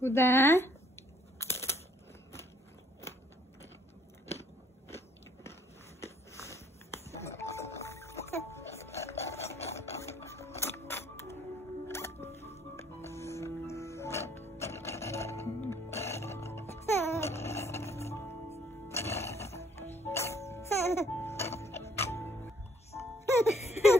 Huda?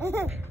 Mm-hmm.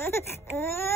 Huh.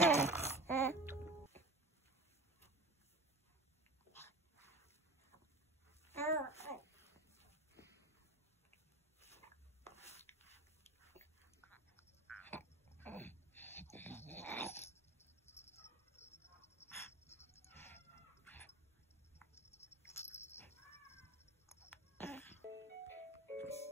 Hey.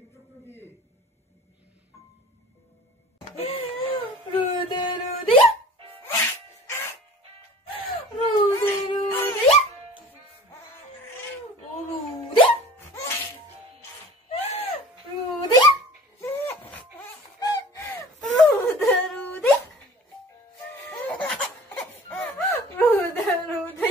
조금이.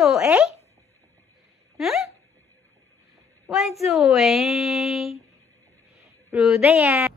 走诶，嗯，外走诶，如的呀。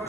À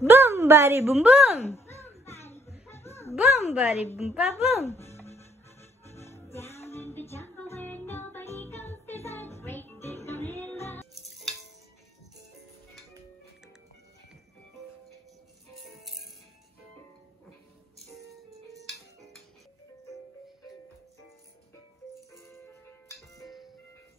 Boom, body, boom, boom. Boom, body, boom, ba, boom.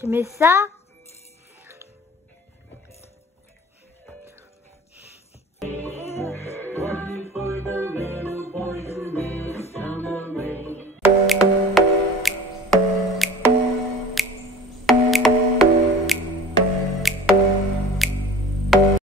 Je mets ça.